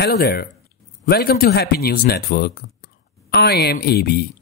Hello there. Welcome to Happy News Network. I am AB,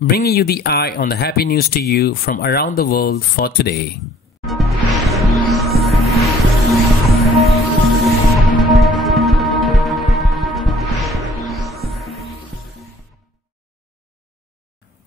bringing you the eye on the happy news to you from around the world for today.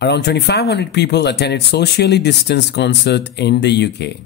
Around 2500 people attended socially distanced concert in the UK,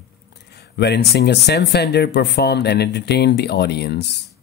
wherein singer Sam Fender performed and entertained the audience.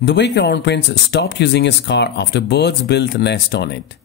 Dubai Crown Prince stopped using his car after birds built a nest on it.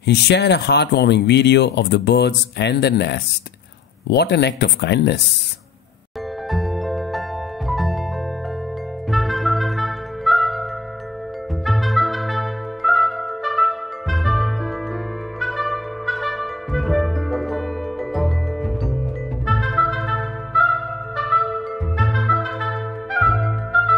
He shared a heartwarming video of the birds and the nest. What an act of kindness!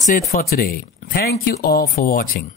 That's it for today. Thank you all for watching.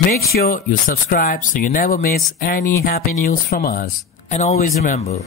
Make sure you subscribe so you never miss any happy news from us. And always remember,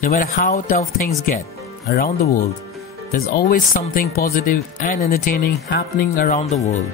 no matter how tough things get around the world, there's always something positive and entertaining happening around the world.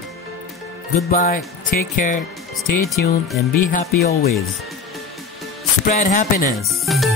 Goodbye, take care, stay tuned, and be happy always. Spread happiness.